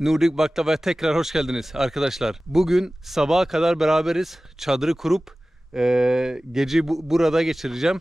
Nordic Baklava'ya tekrar hoş geldiniz arkadaşlar. Bugün sabaha kadar beraberiz. Çadırı kurup eee geceyi bu- burada geçireceğim.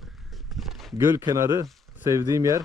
Göl kenarı sevdiğim yer.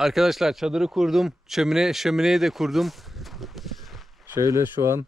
Arkadaşlar çadırı kurdum. Şömine, şömineyi de kurdum. Şöyle şu an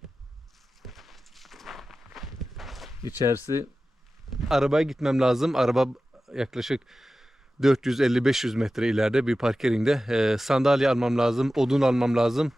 içerisi arabaya gitmem lazım. Araba yaklaşık 450-500 metre ileride bir park yerinde. Ee, sandalye almam lazım, odun almam lazım.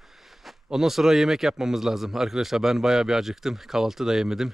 Ondan sonra yemek yapmamız lazım. Arkadaşlar ben bayağı bir acıktım. Kahvaltı da yemedim.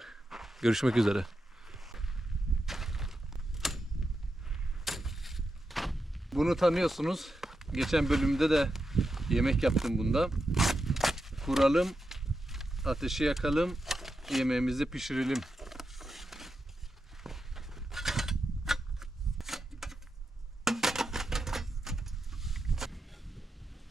Görüşmek üzere. Bunu tanıyorsunuz. Geçen bölümde de yemek yaptım bunda. Kuralım, ateşi yakalım, yemeğimizi pişirelim.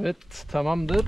Evet, tamamdır.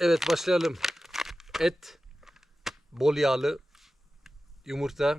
Evet başlayalım. Et, bol yağlı, yumurta,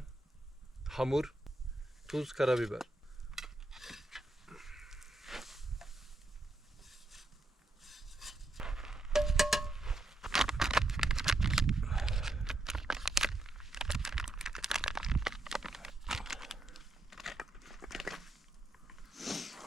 hamur, tuz, karabiber.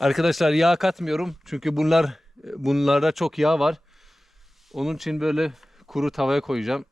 Arkadaşlar yağ katmıyorum çünkü bunlar bunlarda çok yağ var. Onun için böyle kuru tavaya koyacağım.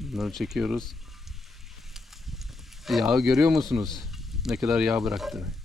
Bunları çekiyoruz. Yağı görüyor musunuz? Ne kadar yağ bıraktığını.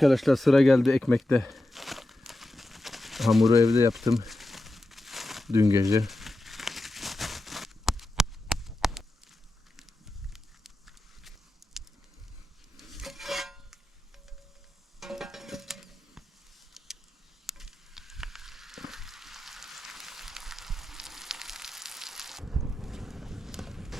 Arkadaşlar sıra geldi ekmekte. Hamuru evde yaptım. Dün gece.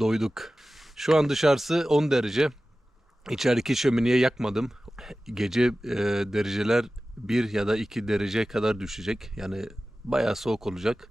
Doyduk. Şu an dışarısı 10 derece. İçerideki şömineyi yakmadım. Gece e, dereceler 1 ya da 2 derece kadar düşecek. Yani bayağı soğuk olacak.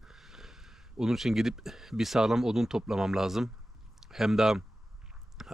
Onun için gidip bir sağlam odun toplamam lazım. Hem daha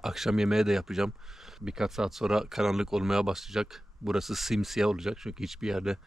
akşam yemeği de yapacağım. Birkaç saat sonra karanlık olmaya başlayacak. Burası simsiyah olacak çünkü hiçbir yerde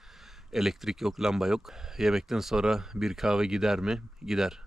elektrik yok, lamba yok. Yemekten sonra bir kahve gider mi? Gider.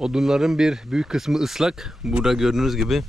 Odunların bir büyük kısmı ıslak. Burada gördüğünüz gibi.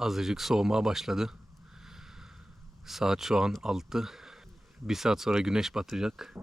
Azıcık soğumaya başladı. Saat şu an 6. Bir saat sonra güneş batacak.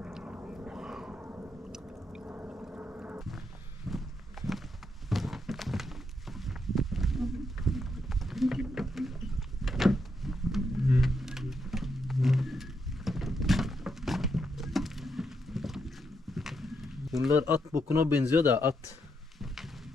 Bunlar at bokuna benziyor da at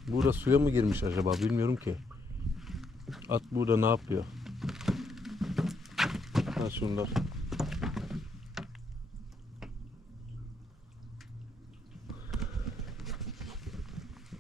burada suya mı girmiş acaba bilmiyorum ki. At burada ne yapıyor? Ha şunlar.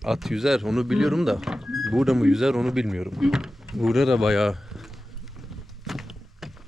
At yüzer onu biliyorum da burada mı yüzer onu bilmiyorum. Burada da bayağı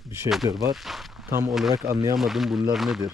bir şeyler var. Tam olarak anlayamadım bunlar nedir.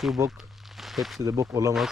Şu bok Hepsi de bok olamaz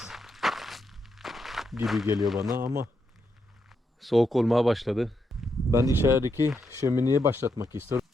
gibi geliyor bana ama soğuk olmaya başladı. Ben içerideki şömineyi başlatmak istiyorum.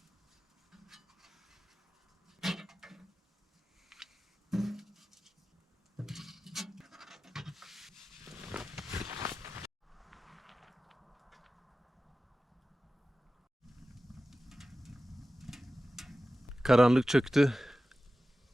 Karanlık çöktü.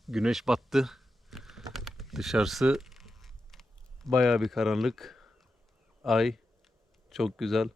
Güneş battı. Dışarısı bayağı bir karanlık. Ay çok güzel.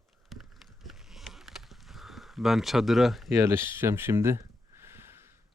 Ben çadıra yerleşeceğim şimdi.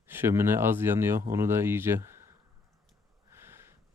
Şömine az yanıyor. Onu da iyice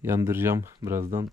yandıracağım birazdan.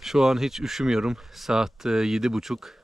Şu an hiç üşümüyorum. Saat e, yedi buçuk.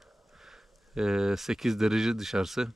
8 derece dışarısı.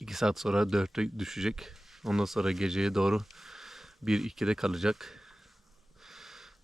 2 saat sonra 4'e düşecek. Ondan sonra geceye doğru 1-2'de kalacak.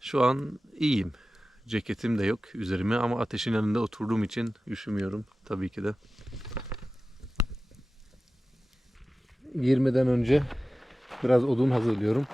Şu an iyiyim. Ceketim de yok üzerime ama ateşin yanında oturduğum için üşümüyorum tabii ki de. Girmeden önce biraz odun hazırlıyorum.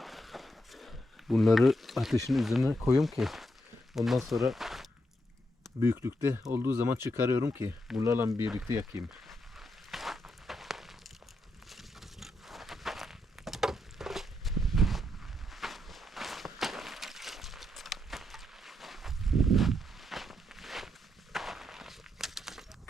Bunları ateşin üzerine koyayım ki ondan sonra büyüklükte olduğu zaman çıkarıyorum ki bunlarla birlikte yakayım.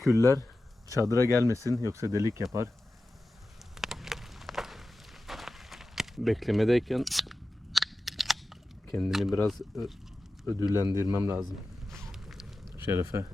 Küller çadıra gelmesin yoksa delik yapar. Beklemedeyken kendimi biraz ödüllendirmem lazım. Şerefe.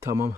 Tamam.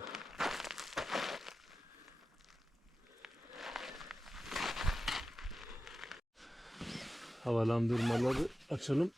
Havalandırmaları açalım.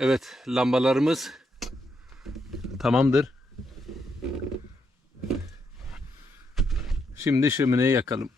Evet, lambalarımız tamamdır. Şimdi şömineyi yakalım.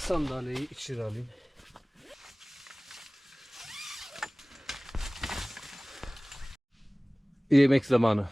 Sandalyeyi içeri alayım. Yemek zamanı.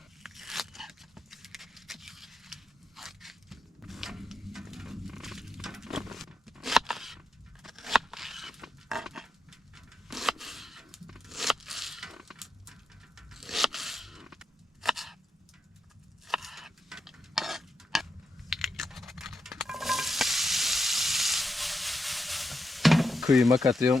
kuyuma katıyorum.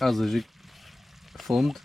Azıcık foamed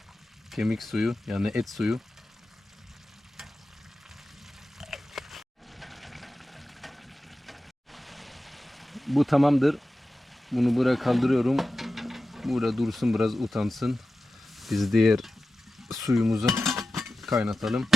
kemik suyu yani et suyu. Bu tamamdır. Bunu buraya kaldırıyorum. Burada dursun biraz utansın. Biz diğer suyumuzu kaynatalım.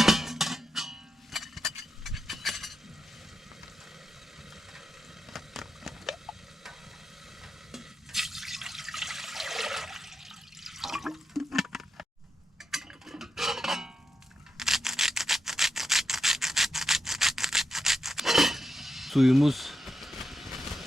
Suyumuz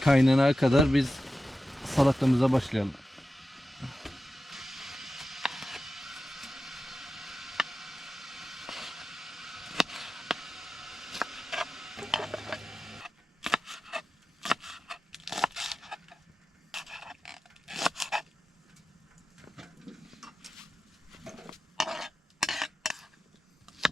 kaynana kadar biz salatamıza başlayalım.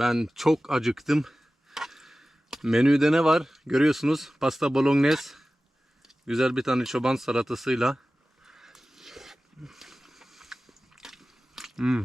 Ben çok acıktım. Menüde ne var? Görüyorsunuz pasta bolognese. Güzel bir tane çoban salatasıyla. Hmm.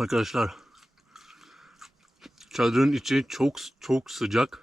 Arkadaşlar çadırın içi çok çok sıcak.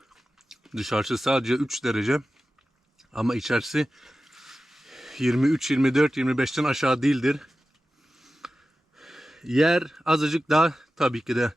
Dışarısı sadece 3 derece. Ama içerisi 23, 24, 25'ten aşağı değildir. Yer azıcık daha tabii ki de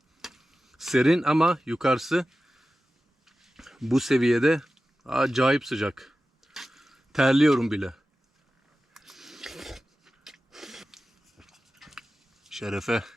serin ama yukarısı bu seviyede acayip sıcak. Terliyorum bile. Şerefe.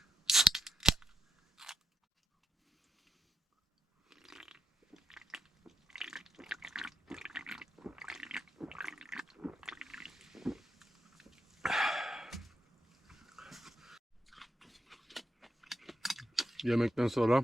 Yemekten sonra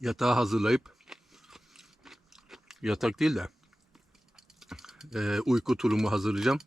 yatağı hazırlayıp yatak değil de e, uyku tulumu hazırlayacağım.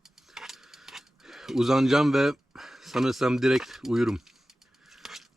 Uzanacağım ve sanırsam direkt uyurum.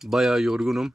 Bayağı yorgunum.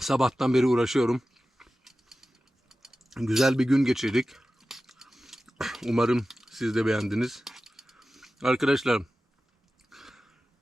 Sabahtan beri uğraşıyorum. Güzel bir gün geçirdik. Umarım siz de beğendiniz. Arkadaşlar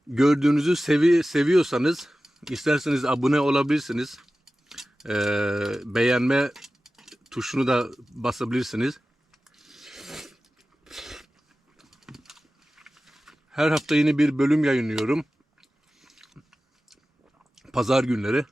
gördüğünüzü sevi seviyorsanız isterseniz abone olabilirsiniz. Ee, beğenme tuşunu da basabilirsiniz. Her hafta yeni bir bölüm yayınlıyorum. Pazar günleri.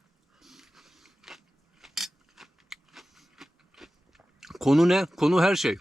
Konu ne? Konu her şey.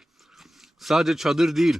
Sadece çadır değil.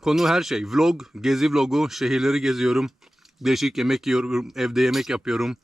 Konu her şey. Vlog, gezi vlogu, şehirleri geziyorum. Değişik yemek yiyorum, evde yemek yapıyorum.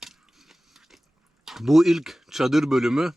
Bu ilk çadır bölümü.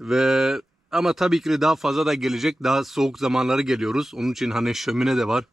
Ve ama tabii ki daha fazla da gelecek. Daha soğuk zamanları geliyoruz. Onun için hani şömine de var.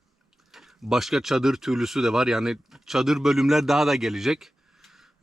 Başka çadır türlüsü de var. Yani çadır bölümler daha da gelecek.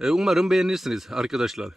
E, umarım beğenirsiniz arkadaşlar.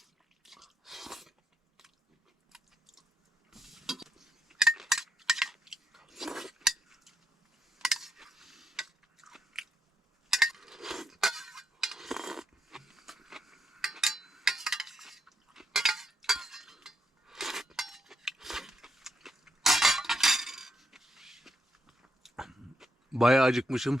Bayağı acıkmışım.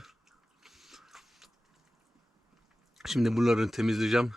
Şimdi buraları temizleyeceğim.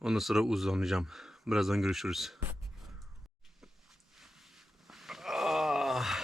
Ondan sonra uzanacağım. Birazdan görüşürüz. Ah.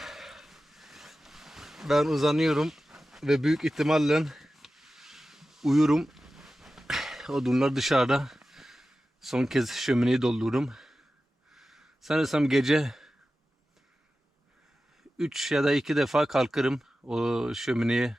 Ben uzanıyorum ve büyük ihtimalle uyurum. Odunlar dışarıda. Son kez şömineyi doldururum. Sanırsam gece 3 ya da 2 defa kalkarım. O şömineyi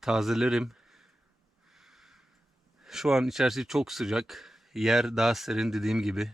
tazelerim. Şu an içerisi çok sıcak. Yer daha serin dediğim gibi.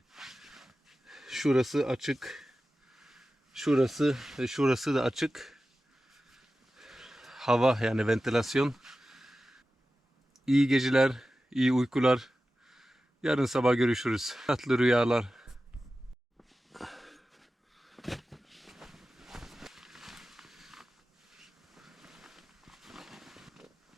Şurası açık. Şurası ve şurası da açık. Hava yani ventilasyon. İyi geceler, iyi uykular. Yarın sabah görüşürüz. Tatlı rüyalar.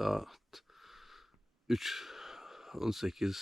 Saat 3.18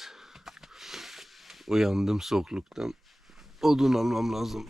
Uyandım soğukluktan. Odun almam lazım.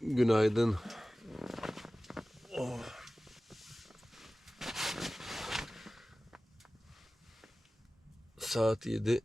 Günaydın. Saat 7.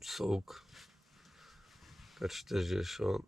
Soğuk. Kaç derece şu an?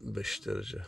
Beş derece.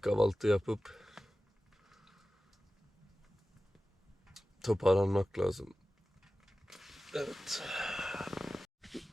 Kahvaltı yapıp toparlanmak lazım. Evet.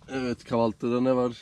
Evet kahvaltıda ne var?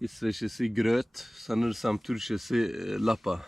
İsveççesi gröt, sanırsam Türkçesi e, lapa.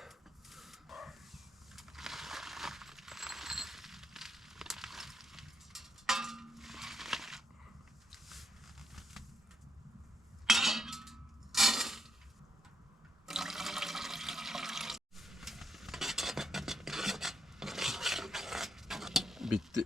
Bitti.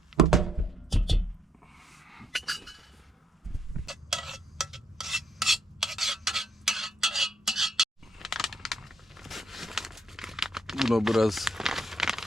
Buna biraz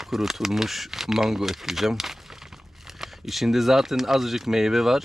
kurutulmuş mango ekleyeceğim. İçinde zaten azıcık meyve var.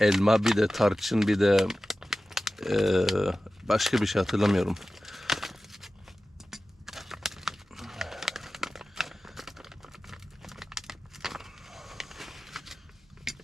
Elma bir de tarçın bir de eee, başka bir şey hatırlamıyorum.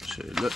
Şöyle.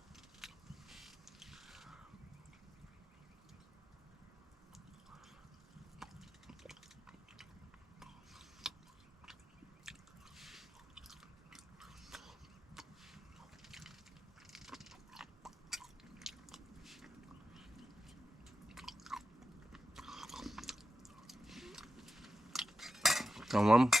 Tamam. Oo.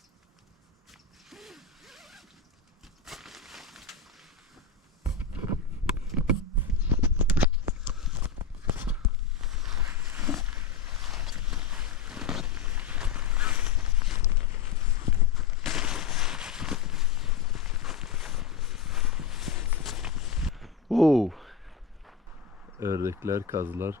Ördekler, kazlar.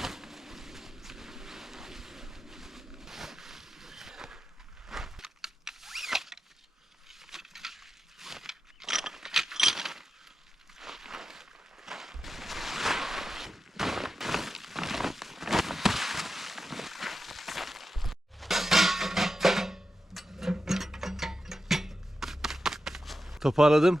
Toparladım.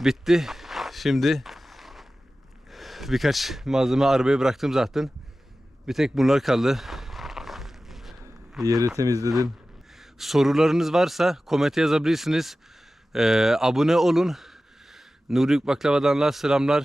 Bitti. Şimdi birkaç malzeme arabaya bıraktım zaten. Bir tek bunlar kaldı. Yeri temizledim. Sorularınız varsa komente yazabilirsiniz. Ee, abone olun. Nuri Baklava'dan selamlar.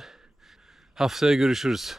Haftaya görüşürüz.